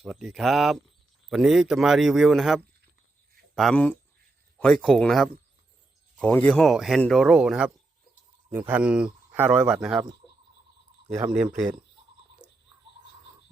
สวัสดีครับ วันนี้จะมารีวิวนะครับปั๊มหอยโขงนะครับ ของยี่ห้อ h a n d o r o นะครับ1,500วัตต์นะครับนี่ครับเนมเพลท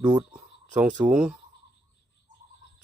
ดูดทรงสูง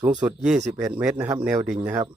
สูงสุด21เมตรนะครับ แนวดิ่งนะครับ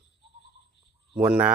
มวลน้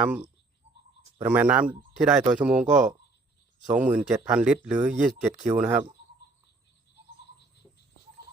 ำประมาณน้ำที่ได้ต่อชั่วโมงก็27,000ลิตร หรือ27คิวนะครับ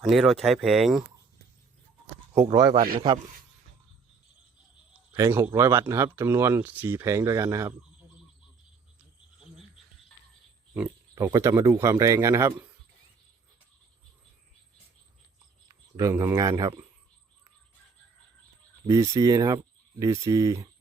อันนี้เราใช้แผง 600วัตต์นะครับ แผง600วัตต์นะครับจำนวน4แผงด้วยกันนะครับอืมเราก็จะมาดูความแรงกันนะครับ เริ่มทำงานครับ BC นะครับ DC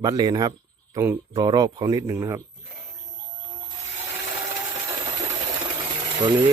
บัตเลนนะครับ ต้องรอรอบเขานิดหนึ่งนะครับ ตัวนี้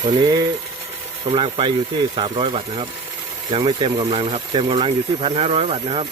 ตัวนี้ กำลังไฟอยู่ที่ 300 วัตต์นะครับ ยังไม่เต็มกำลังนะครับ เต็มกำลังอยู่ที่ 1,500 วัตต์นะครับ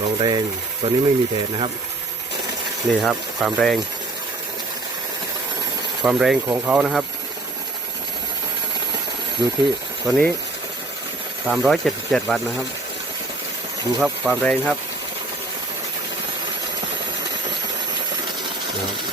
ลองแรงตัวนี้ไม่มีแดดนะครับ นี่ครับ ความแรง ความแรงของเขานะครับ อยู่ที่ตัวนี้ 377 วัตต์นะครับ ดูครับความแรงครับ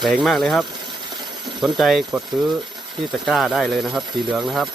แรงมากเลยครับ สนใจกดซื้อ ที่ตะกร้าได้เลยนะครับ สีเหลืองนะครับ